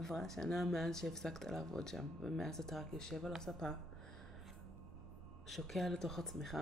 עברה שנה מאז שהפסקת לעבוד שם, ומאז אתה רק יושב על הספה, שוקע לתוך עצמך,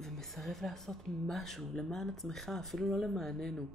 ומסרב לעשות משהו למען עצמך, אפילו לא למעננו,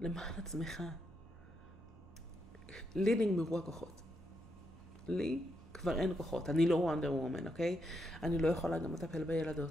למען עצמך. לי נגמרו הכוחות. לי כבר אין כוחות. אני לא וונדר וומן, אוקיי? אני לא יכולה גם לטפל בילדות,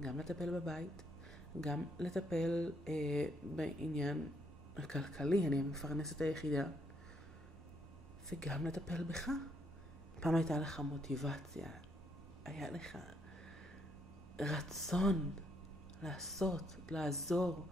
גם לטפל בבית, גם לטפל אה, בעניין הכלכלי, אני המפרנסת היחידה, וגם לטפל בך. פעם הייתה לך מוטיבציה, היה לך רצון לעשות, לעזור,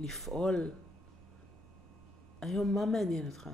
לפעול. היום מה מעניין אותך?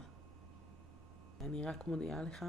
אני רק מודיעה לך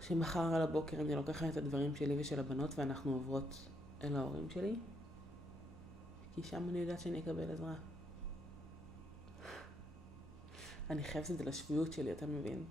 שמחר על הבוקר אני לוקחת את הדברים שלי ושל הבנות ואנחנו עוברות אל ההורים שלי, כי שם אני יודעת שאני אקבל עזרה. אני חייבת את זה לשפיות שלי, אתה מבין?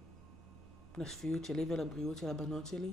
לשפיות שלי ולבריאות של הבנות שלי.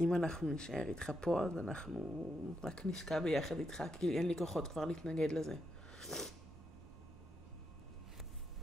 אם אנחנו נשאר איתך פה, אז אנחנו רק נשקע ביחד איתך, כי אין לי כוחות כבר להתנגד לזה.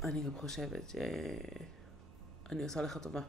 אני גם חושבת שאני עושה לך טובה.